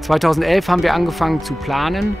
2011 haben wir angefangen zu planen.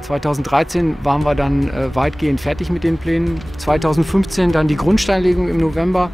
2013 waren wir dann äh, weitgehend fertig mit den Plänen. 2015 dann die Grundsteinlegung im November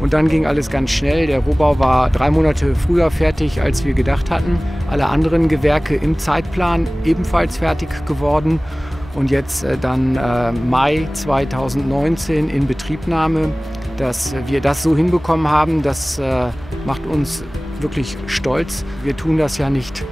und dann ging alles ganz schnell. Der Rohbau war drei Monate früher fertig, als wir gedacht hatten. Alle anderen Gewerke im Zeitplan ebenfalls fertig geworden. Und jetzt äh, dann äh, Mai 2019 in Betriebnahme. Dass wir das so hinbekommen haben, das macht uns wirklich stolz. Wir tun das ja nicht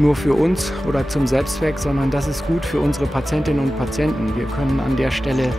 nur für uns oder zum Selbstzweck, sondern das ist gut für unsere Patientinnen und Patienten. Wir können an der Stelle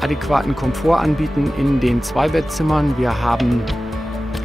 adäquaten Komfort anbieten in den Zweibettzimmern. Wir haben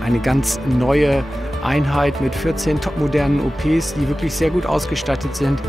eine ganz neue Einheit mit 14 topmodernen OPs, die wirklich sehr gut ausgestattet sind,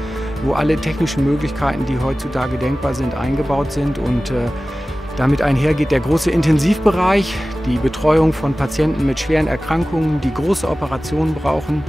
wo alle technischen Möglichkeiten, die heutzutage denkbar sind, eingebaut sind und äh, damit einhergeht der große Intensivbereich, die Betreuung von Patienten mit schweren Erkrankungen, die große Operationen brauchen,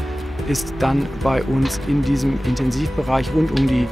ist dann bei uns in diesem Intensivbereich rund um die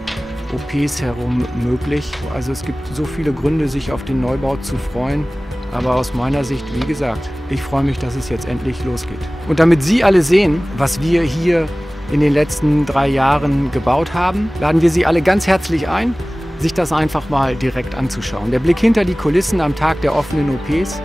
OPs herum möglich. Also es gibt so viele Gründe, sich auf den Neubau zu freuen. Aber aus meiner Sicht, wie gesagt, ich freue mich, dass es jetzt endlich losgeht. Und damit Sie alle sehen, was wir hier in den letzten drei Jahren gebaut haben, laden wir Sie alle ganz herzlich ein, sich das einfach mal direkt anzuschauen. Der Blick hinter die Kulissen am Tag der offenen OPs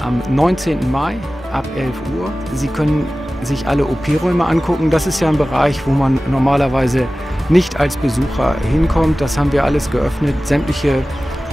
am 19. Mai ab 11 Uhr. Sie können sich alle OP-Räume angucken. Das ist ja ein Bereich, wo man normalerweise nicht als Besucher hinkommt. Das haben wir alles geöffnet. Sämtliche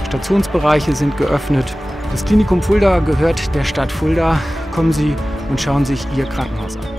Stationsbereiche sind geöffnet. Das Klinikum Fulda gehört der Stadt Fulda. Kommen Sie und schauen sich Ihr Krankenhaus an.